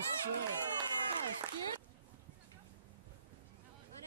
Oh, sick. Gosh, good.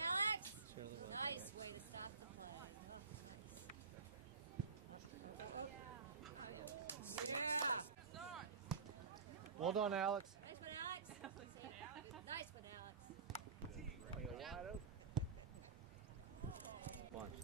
Alex. Nice Alex. Nice one, Alex. nice one, Alex. Bunch.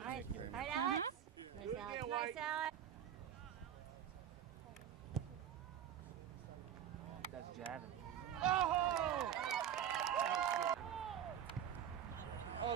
All right, All right Alex.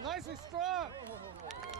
nice and.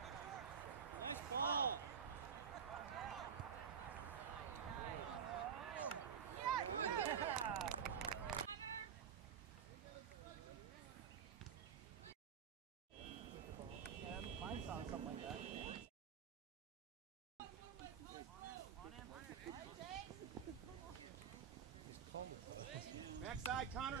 Backside, Connor.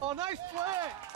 Oh, nice play.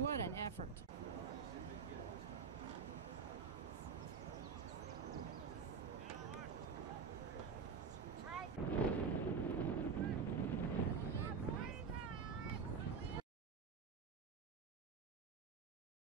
What an effort.